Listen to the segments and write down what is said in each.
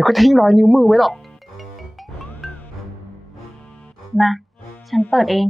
ยวก็ทิ้งรอยนิ้วมือไว้หรอก มา ฉันเปิดเอง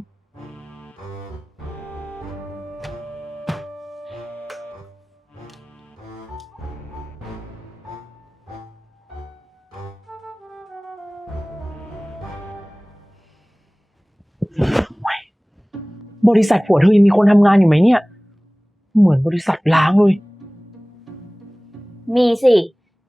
บริษัทผัวเธอยังมีคนทำงานอยู่ไหมเนี่ย เหมือนบริษัทล้างเลย มีสิ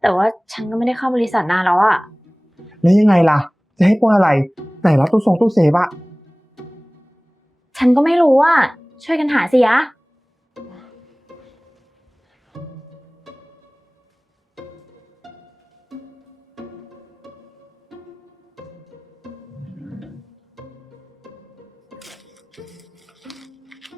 แต่ว่าฉันก็ไม่ได้เข้าบริษัทนานแล้วอะแล้วยังไงล่ะ จะให้ปล้นอะไร ไหนรับตู้ทรงตู้เซฟอะฉันก็ไม่รู้ว่าช่วยกันหาสิยะ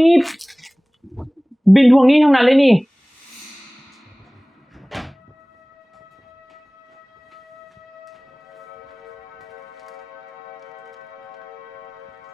นี่ บินทวงหนี้ทั้งนั้นเลยนี่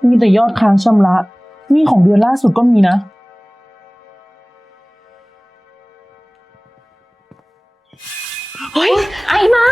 มีแต่ยอดค้างชำระหนี่ของเดือนล่าสุดก็มีนะ เฮ้ย ไอ้มา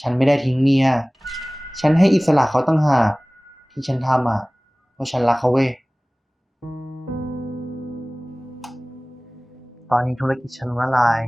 ฉันไม่ได้ทิ้งเมีย ฉันให้อิสระเขาตั้งหากที่ฉันทำอะ เพราะฉันรักเขาเว้ย ตอนนี้ธุรกิจฉันล้มละลาย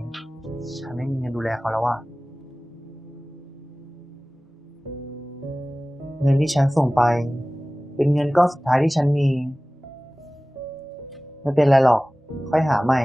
ฉันไม่มีเงินดูแลเขาแล้วอะ เงินที่ฉันส่งไป เป็นเงินก้อนสุดท้ายที่ฉันมี ไม่เป็นไรหรอก ค่อยหาใหม่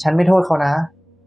ฉันไม่โทษเขานะ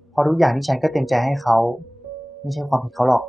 เพราะทุกอย่างที่ฉันก็เต็มใจให้เขา ไม่ใช่ความผิดเขาหรอก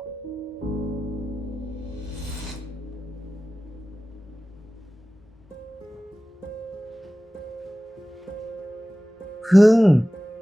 พึ่ง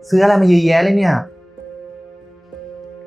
ซื้ออะไรมาเยอะแยะเลยเนี่ย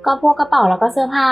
ก็พวกกระเป๋าแล้วก็เสื้อผ้า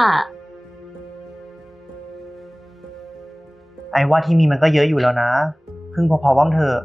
ไอ้ว่าที่มีมันก็เยอะอยู่แล้วนะ พึ่งพอๆว่างเถอะ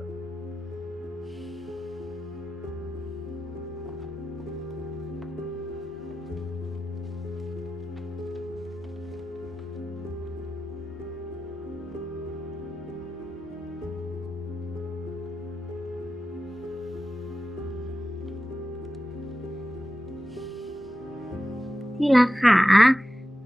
ที่รักขา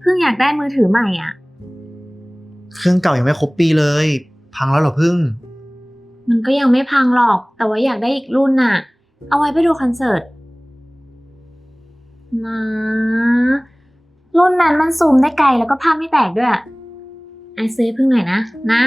เพิ่งอยากได้มือถือใหม่อะ เครื่องเก่ายังไม่ครบปีเลย พังแล้วเหรอพึ่ง มันก็ยังไม่พังหรอก แต่ว่าอยากได้อีกรุ่นน่ะ เอาไว้ไปดูคอนเสิร์ตนะรุ่นนั้นมันซูมได้ไกลแล้วก็ภาพไม่แตกด้วยไอซื้อให้พึ่งหน่อยนะ นะ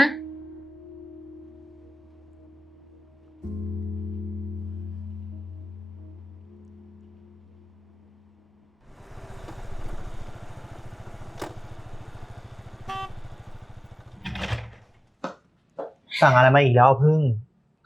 สั่งอะไรมาอีกแล้วอะพึ่ง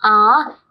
อ๋อ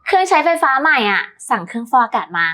เครื่องใช้ไฟฟ้าใหม่อะ สั่งเครื่องฟอกอากาศมา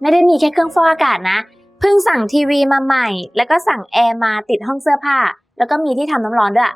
ไม่ได้มีแค่เครื่องฟอกอากาศนะ เพิ่งสั่งทีวีมาใหม่ แล้วก็สั่งแอร์มาติดห้องเสื้อผ้า แล้วก็มีที่ทำน้ำร้อนด้วย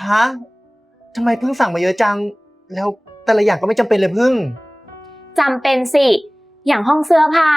ฮะทำไมพึ่งสั่งมาเยอะจัง แล้วแต่ละอย่างก็ไม่จำเป็นเลยพึ่ง จำเป็นสิ อย่างห้องเสื้อผ้า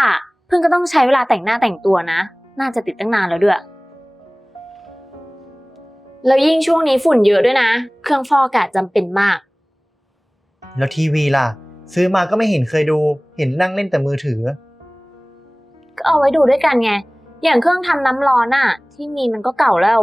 เพิ่งก็ต้องใช้เวลาแต่งหน้าแต่งตัวนะ น่าจะติดตั้งนานแล้วด้วย แล้วยิ่งช่วงนี้ฝุ่นเยอะด้วยนะ เครื่องฟอกอากาศจำเป็นมาก แล้วทีวีล่ะ ซื้อมาก็ไม่เห็นเคยดู เห็นนั่งเล่นแต่มือถือ ก็เอาไว้ดูด้วยกันไง อย่างเครื่องทำน้ำร้อนอะที่มีมันก็เก่าแล้ว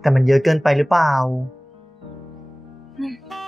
แต่มันเยอะเกินไปหรือเปล่าค่ะ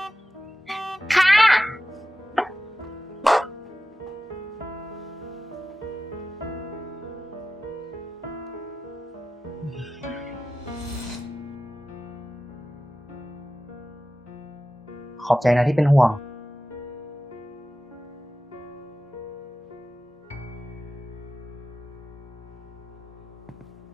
ขอบใจนะที่เป็นห่วง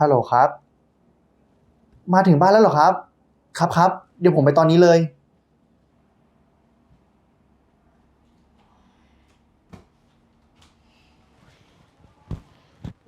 ฮัลโหลครับ มาถึงบ้านแล้วเหรอครับ ครับครับ เดี๋ยวผมไปตอนนี้เลย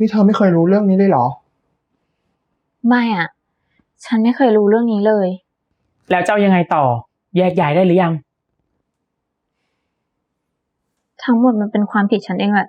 นี่เธอไม่เคยรู้เรื่องนี้เลยเหรอ ไม่อะฉันไม่เคยรู้เรื่องนี้เลย แล้วเจ้ายังไงต่อ แยกย้ายได้หรือยัง ทั้งหมดมันเป็นความผิดฉันเองแหละ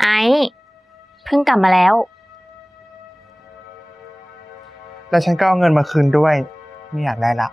ไอ้เพิ่งกลับมาแล้ว แล้วฉันก็เอาเงินมาคืนด้วย ไม่อยากได้ละ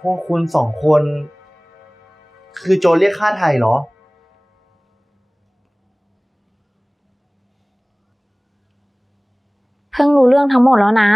พวกคุณสองคน คือโจรเรียกค่าไทยเหรอ เพิ่งรู้เรื่องทั้งหมดแล้วนะ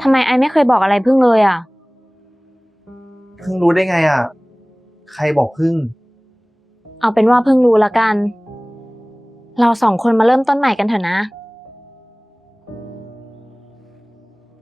ทำไมไอไม่เคยบอกอะไรเพิ่งเลยอะ เพิ่งรู้ได้ไงอะ ใครบอกเพิ่ง เอาเป็นว่าเพิ่งรู้ละกัน เราสองคนมาเริ่มต้นใหม่กันเถอะนะ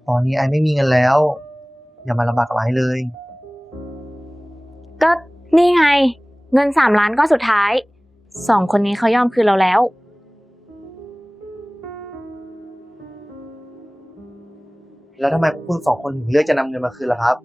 ตอนนี้ไอไม่มีเงินแล้ว อย่ามาลำบากกับไอเลย ก็นี่ไง เงินสามล้านก็สุดท้าย สองคนนี้เขายอมคืนเราแล้ว แล้วทำไมพวกคุณสองคนถึงเลือกจะนำเงินมาคืนล่ะครับ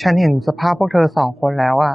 ฉันเห็นสภาพพวกเธอสองคนแล้วอะ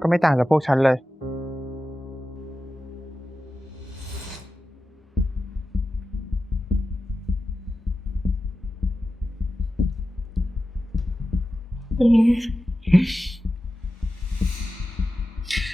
ก็ไม่ต่างจากพวกฉันเลย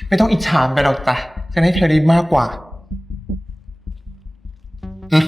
ไม่ต้องอิจฉามกันหรอกจ้ะฉันให้เธอได้มากกว่าอืม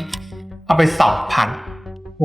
เอาไปสองพัน โห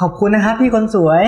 ขอบคุณนะครับพี่คนสวย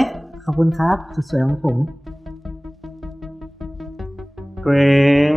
ขอบคุณครับสุดสวยของผม เกรง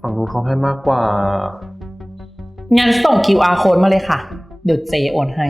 ฝั่งนู้นเขาให้มากกว่า งั้นส่ง QR code มาเลยค่ะ เดี๋ยวเจโอนให้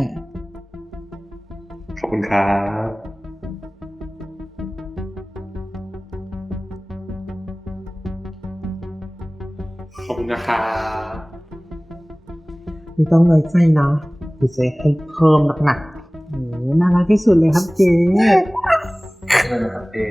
ขอบคุณครับ คุณนะครับไม่ต้องน้อยใจนะเดี๋ยวเจะให้เพิ่มน้ำหนักโหน่ารักที่สุดเลยครับเจ๊ไม่เป็นไรครับเจ๊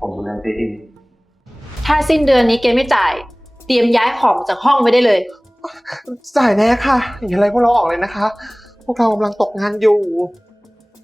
ผมดูแลเจ๊เองถ้าสิ้นเดือนนี้เกไม่จ่าย เตรียมย้ายของจากห้องไปได้เลย จ่ายแน่ค่ะ อย่าอะไรพวกเราออกเลยนะคะ พวกเรากำลังตกงานอยู่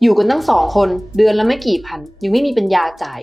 อยู่กันตั้งสองคนเดือนละไม่กี่พัน ยังไม่มีปัญญาจ่าย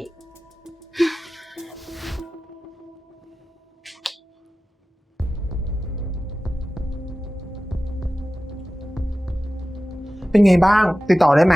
เป็นไงบ้าง ติดต่อได้ไหม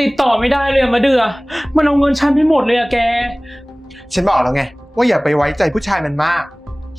ติดต่อไม่ได้เลยอะมาเดือ มันเอาเงินฉันไปหมดเลยอะแก ฉันบอกแล้วไง ว่าอย่าไปไว้ใจผู้ชายมันมาก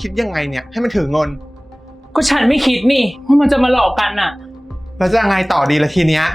คิดยังไงเนี่ยให้มันถือเงิน ก็ฉันไม่คิดนี่ว่ามันจะมาหลอกกันน่ะแล้วจะยังไงต่อดีละทีเนี้ย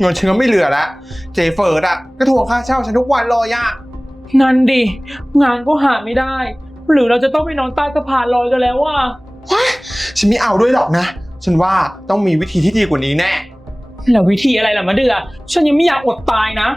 เงินฉันก็ไม่เหลือแล้วเจเฟิร์ดอะก็ทวงค่าเช่าฉันทุกวันเลยอะนั่นดิ งานก็หาไม่ได้ หรือเราจะต้องไปนอนใต้สะพานลอยกันแล้วว่าฉันไม่เอาด้วยหรอกนะ ฉันว่าต้องมีวิธีที่ดีกว่านี้แน่ แล้ววิธีอะไรล่ะมาเดือ ฉันยังไม่อยากอดตายนะ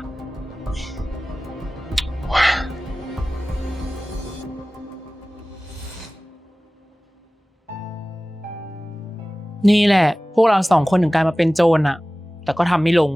นี่แหละ พวกเราสองคนถึงกลายมาเป็นโจรอะแต่ก็ทำไม่ลง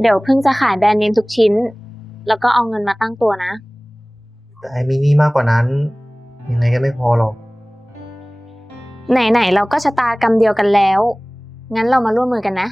เดี๋ยวเพิ่งจะขายแบรนด์เนมทุกชิ้น แล้วก็เอาเงินมาตั้งตัวนะ แต่ไอมีหนี่มากกว่านั้น ยังไงก็ไม่พอหรอก ไหนๆเราก็ชะตากรรมเดียวกันแล้ว งั้นเรามาร่วมมือกันนะ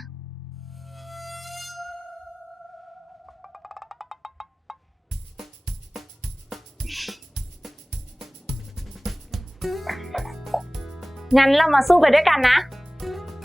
งั้นเรามาสู้ไปด้วยกันนะ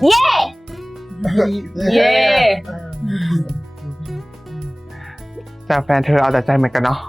เย้ เย้แต่แฟนเธอเอาแต่ใจเหมือนกันเนาะ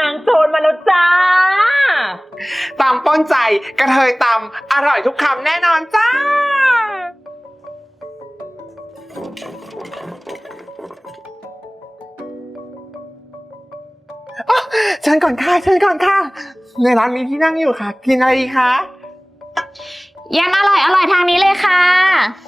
นางโจรมาแล้วจ้า ตามป้นใจกระเทยตำอร่อยทุกคำแน่นอนจ้าอ๊ะเชิญก่อนค่ะเชิญก่อนค่ะ ในร้านมีที่นั่งอยู่ค่ะ กินอะไรดีคะ ยำอร่อยอร่อยทางนี้เลยค่ะ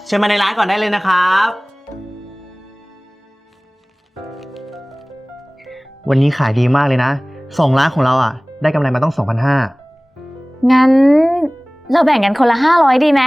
เชิญมาในร้านก่อนได้เลยนะครับ วันนี้ขายดีมากเลยนะ สองร้านของเราอะ ได้กำไรมาต้อง2,500งั้นเราแบ่งกันคนละ 500 ดีไหม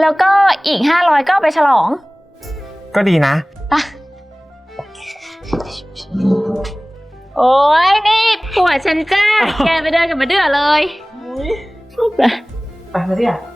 แล้วก็อีก 500 ก็เอาไปฉลอง ก็ดีนะ โอ้ยนี่ผัวฉันจ้า แกไปเดินกับมาเดือเลย ไปมาเนี่ยไ